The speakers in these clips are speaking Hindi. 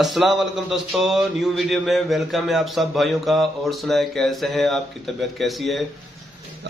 अस्सलाम वालेकुम दोस्तों न्यू वीडियो में वेलकम है आप सब भाइयों का और सुनाए कैसे हैं आपकी तबीयत कैसी है?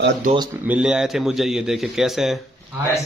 आज दोस्त मिलने आए थे मुझे ये देखे कैसे हैं?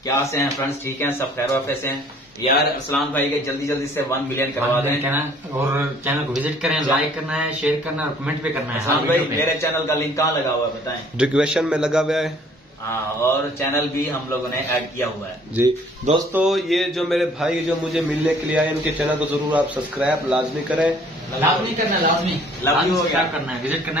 क्या से हैं फ्रेंड्स ठीक हैं? सब खैर वाफे से हैं? यार असलान भाई के जल्दी जल्दी से वन मिलियन करवा दें। कहना और चैनल को विज़िट करें लाइक करना है शेयर करना है और कमेंट भी करना है। असलान भाई मेरे चैनल का लिंक कहाँ लगा हुआ है बताएँ? रिक्वेशन में लगा हुआ है। हाँ और चैनल भी हम लोगों ने ऐड किया हुआ है। जी। दोस्तों ये जो मेरे भाई जो मुझे मिलने के लिए आए इनके चैनल को ज़रूर आप सब्सक्राइब लाजमी करें। लाजमी करना लाजमी। लाजमी हो। सब्सक्राइब करना है? विज़िट करना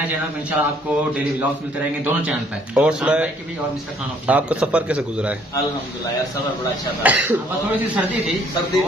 है चैनल में इंशाल्लाह आपको डेली व्लॉग्स मिलते रहेंगे दोनों चैनल पे। और सुनाए- और मिस्टर खान आपका सफ़र कैसे गुजरा है? अलहमदुल्ला यार सफ़र बड़ा अच्छा था। हाँ, थोड़ी सी सर्दी थी। सर्दी।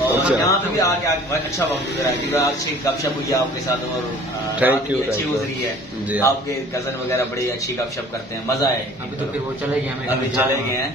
यहाँ पे भी आके आके बहुत अच्छा वक्त गुजरा है। क्योंकि अच्छी गपशप हुई है आपके साथ और भी you, अच्छी. गुजरी है। हाँ। आपके कज़न वगैरह बड़ी अच्छी गपशप करते हैं। मज़ा है अभी तो फिर वो चले गए हमें अभी चले गए हैं।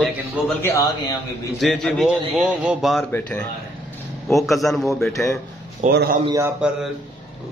लेकिन वो बल्कि आ गए हैं हमें बीच जी जी वो वो वो बाहर बैठे हैं। वो कज़न वो बैठे हैं। और हम यहाँ पर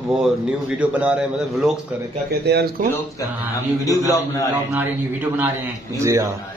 वो न्यू वीडियो बना रहे हैं मतलब व्लॉग्स कर रहे हैं। क्या कहते हैं यार इसको? व्लॉग्स कर रहे हैं। हाँ, न्यू वीडियो बना रहे हैं बना रहे हैं न्यू वीडियो बना रहे हैं। जी हाँ।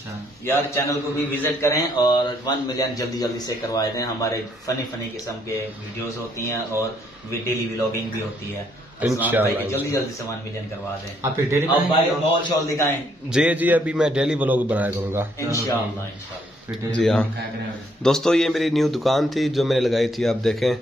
अच्छा। यार चैनल को भी विज़िट करें और वन मिलियन जल्दी जल्दी से करवाए दें। हमारे फनी फनी किस्म के वीडियोस होती हैं और डेली व्लॉगिंग भी होती है। भाई जल्दी जल्दी से वन मिलियन करवा दें। आप फिर डेली अब भाई मॉल शॉल दिखाएँ। जी जी अभी मैं डेली व्लॉग बनाया करूँगा। इंशाल्लाह इंशाल्लाह। जी हाँ। दोस्तों ये मेरी न्यू दुकान थी जो मैंने लगाई थी आप देखें।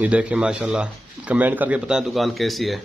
ये देखें माशाल्लाह। कमेंट करके बताएँ दुकान कैसी है।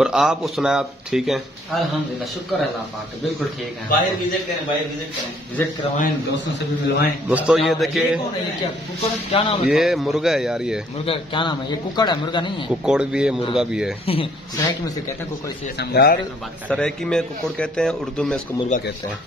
और आपको सुनाया आप ठीक हैं? अल्हम्दुलिल्लाह शुक्र है अल्लाह पाक बिल्कुल ठीक है। बाहर विज़िट करें बाहर विज़िट करें। विज़िट करवाएँ दोस्तों से भी मिलवाएँ। दोस्तों ये देखिए। है? क्या कुकड़ क्या नाम है? ये मुर्गा है यार ये। मुर्गा क्या नाम है? ये कुकड़ है मुर्गा नहीं है? कुकोड़ भी है मुर्गा भी है। सराय में से कहते हैं कुकड़ से ऐसा यार सरेकी में कुकुड़ कहते हैं उर्दू में इसको मुर्गा कहते हैं।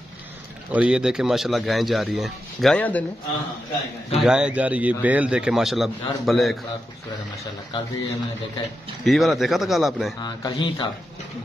और ये देखे माशाल्लाह गायें जा रही है। गायें देने। हाँ हाँ। गायें जा रही है बेल देखे हैं। माशाल्लाह ब्लैक। है माशाल्लाह। कल भी मैंने देखा है। ये वाला देखा था कल आपने? हाँ कल ही था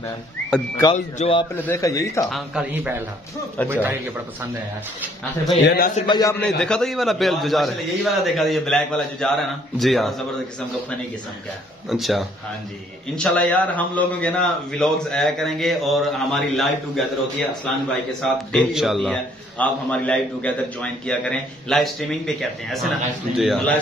बैल। कल जो आपने देखा यही था? हाँ कल ही बैल था। अच्छा। बड़ा पसंद है यार नासिर भाई ये नासिर भाई आपने देखा था ये वाला बेल जो जा रहा माशाल्लाह, यही वाला देखा था ये ब्लैक वाला जो जा रहा है ना? जी हाँ। ज़बरदस्त किस्म का फनी किस्म का। है है अच्छा। हाँ जी। इनशाला यार हम लोगों के ना व्लॉग्स आया करेंगे और हमारी लाइव टुगेदर होती है असलान भाई के साथ डेली होती है। आप हमारी लाइव टुगेदर ज्वाइन किया करें। लाइव स्ट्रीमिंग भी कहते हैं ऐसे हाँ, ना। जी हाँ। लाइव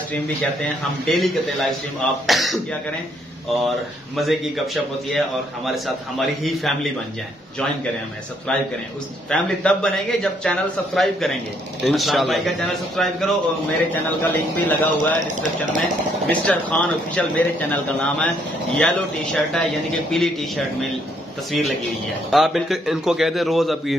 स्ट्रीम भी कहते हैं। हम डेली करते हैं लाइव स्ट्रीम आप किया करें। और मज़े की गपशप होती है और हमारे साथ हमारी ही फैमिली बन जाए। ज्वाइन करें हमें सब्सक्राइब करें। उस फैमिली तब बनेंगे जब चैनल सब्सक्राइब करेंगे। इंशाल्लाह। भाई का चैनल सब्सक्राइब करो और मेरे चैनल का लिंक भी लगा हुआ है डिस्क्रिप्शन में। मिस्टर खान ऑफिशियल मेरे चैनल का नाम है। येलो टी शर्ट है यानी कि पीली टी शर्ट में तस्वीर लगी हुई है। आप इनको इनको कह दे रोज आपकी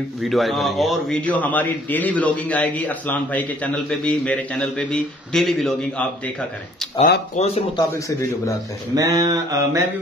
वीडियो आएगी हाँ, और वीडियो हमारी डेली व्लॉगिंग आएगी। अरसलान भाई के चैनल पे भी मेरे चैनल पे भी डेली व्लॉगिंग आप देखा करें। आप कौन से मुताबिक से वीडियो बनाते हैं? मैं अ, मैं भी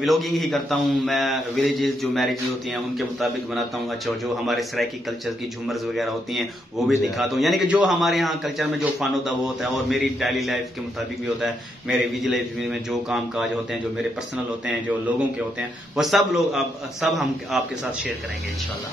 व्लॉगिंग ही करता हूँ। मैं विलेजेस जो मैरिजेस होती हैं उनके मुताबिक बनाता हूँ। अच्छा जो हमारे सराइकी कल्चर की झूमर्स वगैरह होती हैं वो भी दिखाता हूँ। यानी कि जो हमारे यहाँ कल्चर में जो फन होता है वो होता है। और मेरी डेली लाइफ के मुताबिक भी होता है। मेरे विजी लाइफ में जो काम काज होते हैं जो मेरे पर्सनल होते हैं जो लोगों के होते हैं वो सब लोग अब सब हम आपके साथ शेयर करेंगे इनशाला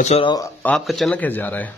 अच्छा आपका चैनल कैसे जा रहा है?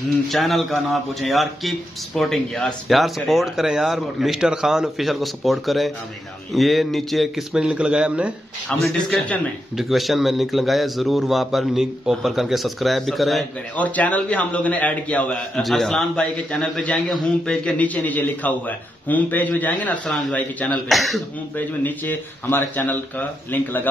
चैनल का नाम पूछें। यार कीप सपोर्टिंग यार। यार सपोर्ट करें यार। करें। मिस्टर खान ऑफिशियल को सपोर्ट करें। आमीन, आमीन। ये नीचे किसमें लिंक लगाया हमने? हमने डिस्क्रिप्शन में। डिस्क्रिप्शन में लिंक लगाया। ज़रूर वहाँ पर लिंक ओपन करके सब्सक्राइब भी करें। करें। और चैनल भी हम लोगों ने ऐड किया हुआ है। हाँ। भाई के चैनल पे जाएँगे होम पेज के नीचे नीचे लिखा हुआ है। होम पेज में जाएँगे ना अरसलान भाई के चैनल पे। तो होम पेज में नीचे हमारे चैनल का लिंक लगा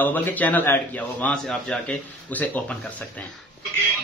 हुआ बल्कि चैनल ऐड किया हुआ वहाँ से आप जाके उसे ओपन कर सकते हैं।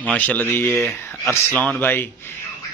माशाल्लाह ये अरसलान भाई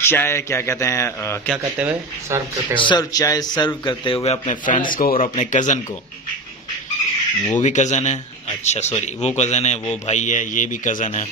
चाय क्या कहते हैं क्या कहते हुए? सर्व करते हुए। सर्व चाय सर्व करते हुए अपने फ्रेंड्स को और अपने कज़न को। वो भी कज़न है? अच्छा सॉरी वो कज़न है वो भाई है ये भी कज़न है।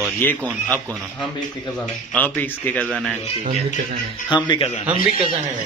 और ये कौन? आप कौन हो? हम भी इसकी कजान है। आप भी इसके कज़न है ठीक हम भी कज़न है। हम भी कज़न हम भी कज़न है।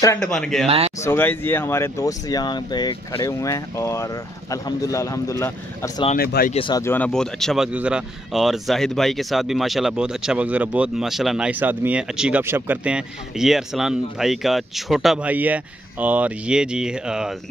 ट्रेंड बन गया। सो गाइज़ ये हमारे दोस्त यहाँ पे खड़े हुए हैं और अल्हम्दुलिल्लाह अल्हम्दुलिल्लाह। अरसलान भाई के साथ जो है ना बहुत अच्छा वक्त गुजरा और जाहिद भाई के साथ भी माशाल्लाह बहुत अच्छा वक्त गुजरा बहुत माशाल्लाह नाइस आदमी है अच्छी गपशप करते हैं। ये अरसलान भाई का छोटा भाई है और ये जी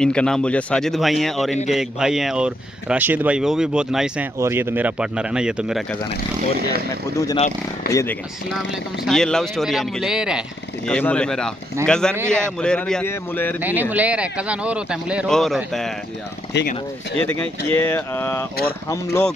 इनका नाम बोलिए साजिद भाई हैं और इनके एक भाई हैं और राशिद भाई वो भी बहुत नाइस हैं और ये तो मेरा पार्टनर है ना ये तो मेरा कज़न है। और ये मैं खुद हूँ जनाब ये देखें। ये love story है इनकी। मुलेर है। ये मेरा। कज़न भी है है, मुलेर भी है। मुलेर नहीं भी नहीं है। मुलेर है कज़न और होता है मुलेर और होता है। हाँ। ठीक है ना? ये देखें ये और हम लोग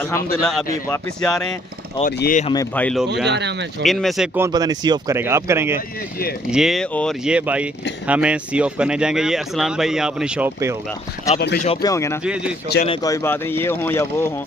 अल्हम्दुलिल्लाह अभी वापस जा रहे हैं और ये हमें भाई लोग जो है? इनमें से कौन पता नहीं सी ऑफ़ करेगा। आप करेंगे? ये ये। ये और ये भाई हमें सी ऑफ़ करने जाएँगे। ये अरसलान भाई यहाँ अपनी शॉप पे होगा। आप अपनी शॉप पे होंगे ना? जी जी चले कोई बात नहीं ये हो या वो हो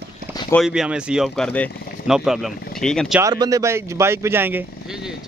कोई भी हमें सी ऑफ़ कर दे। नो प्रॉब्लम ठीक है चार बंदे बाइक बाइक पे जाएँगे?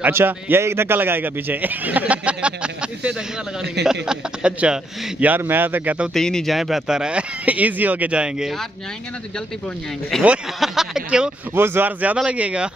अच्छा या एक धक्का लगाएगा पीछे? इसे दंगा लगाने के अच्छा यार मैं तो कहता हूँ तीन ही जाए बेहतर है। इजी होके जाएँगे। यार जाएँगे ना तो जल्दी पहुँच जाएँगे। वो क्यों? वो ज़ोर ज़्यादा लगेगा।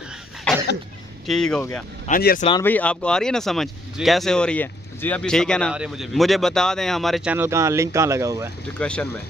ठीक हो गया। हाँ जी अरसलान भाई आपको आ रही है ना समझ? कैसे हो रही है? जी अभी ठीक है ना? मुझे मुझे बता दें हमारे चैनल का लिंक कहाँ लगा हुआ है? डिस्कशन में।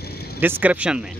डिस्क्रिप्शन में। हैं?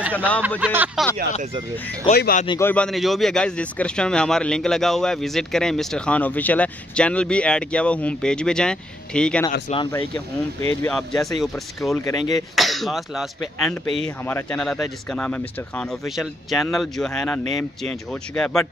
इसका नाम मुझे नहीं आता है सर। कोई बात नहीं कोई बात नहीं जो भी है गाइस डिस्क्रिप्शन में हमारा लिंक लगा हुआ है विज़िट करें मिस्टर खान ऑफिशियल है। चैनल भी ऐड किया हुआ होम पेज भी जाएँ। ठीक है ना अरसलान भाई के होम पेज भी आप जैसे ही ऊपर स्क्रॉल करेंगे तो लास्ट लास्ट पे एंड पे ही हमारा चैनल आता है जिसका नाम है मिस्टर खान ऑफिशियल चैनल जो है ना नेम चेंज हो चुका है बट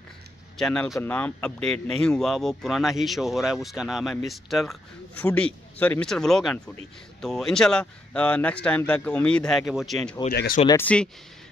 चैनल का नाम अपडेट नहीं हुआ वो पुराना ही शो हो रहा है उसका नाम है mister foodie sorry mister vlog and foodie. तो इंशाल्लाह नेक्स्ट टाइम तक उम्मीद है कि वो चेंज हो जाएगा। सो लेट्स सी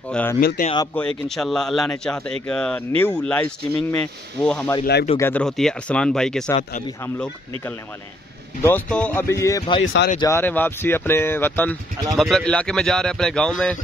मिलते हैं आपको एक इंशाल्लाह अल्लाह ने चाहा तो एक न्यू लाइव स्ट्रीमिंग में वो हमारी लाइव टुगेदर होती है अरसलान भाई के साथ। अभी हम लोग निकलने वाले हैं। दोस्तों अभी ये भाई सारे जा रहे हैं वापसी अपने वतन मतलब इलाके में जा रहे हैं अपने गाँव में।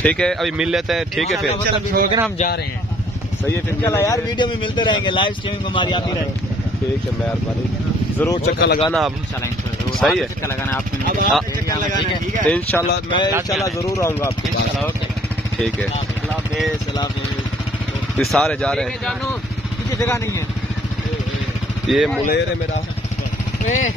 ठीक है अभी मिल लेते हैं ठीक है फिर। हम जा रहे हैं। सही है फिर यार वीडियो में मिलते रहेंगे लाइव स्ट्रीमिंग हमारी आती रहेगी ठीक है मेहरबानी ज़रूर चक्कर लगाना आप। सही है। चक्कर लगाना आप है? इंशाल्लाह मैं इंशाल्लाह ज़रूर आऊँगा आपके पास। ठीक है। ये सारे जा रहे हैं। जगह नहीं है। ये मुलेर है मेरा।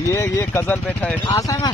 ये ये कज़न बैठा है। आशा ना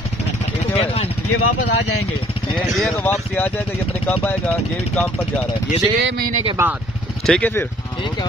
ये वापस आ जाएँगे। ये ये तो वापसी आ जाएगा ये अपने कब आएगा ये भी काम पर जा रहा है। छह महीने के बाद। ठीक है फिर। ठीक है।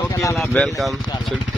वेलकम।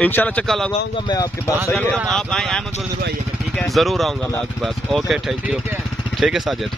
इंशाल्लाह चक्का लगाऊँगा मैं आपके पास सही है? आप आए ज़रूर आइएगा ठीक है? ज़रूर आऊँगा मैं आपके पास। ओके थैंक यू ठीक है। ठीक है Sajid.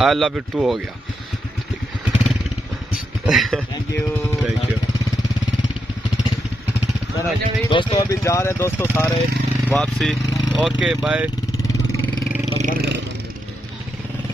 I love you too हो गया। थैंक यू थैंक यू दोस्तों अभी जा रहे हैं दोस्तों सारे वापसी। ओके बाय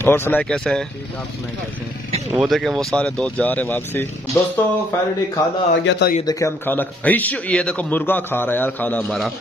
और सुनाए कैसे हैं? वो देखे वो सारे दोस्त जा रहे वापसी। दोस्तों फाइनली खाना आ गया था। ये देखे हम खाना ये देखो मुर्गा खा रहा है यार खाना हमारा।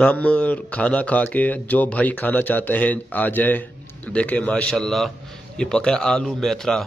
हम खाना खा के जो भाई खाना चाहते हैं आ जाए। देखे माशाल्लाह ये पका है आलू मेथरा।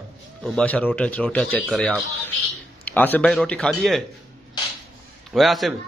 माशा रोटियाँ रोटियाँ चेक करें आप। आसिम भाई रोटी खा लिए? है वह आसिम।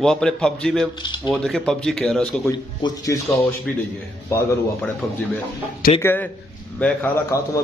वो अपने पबजी में, वो देखे पबजी कह रहा है, उसको कोई, कुछ चीज़ का होश भी नहीं है। पागल हुआ पड़ा पबजी में। ठीक है, मैं खाना खाता हूँ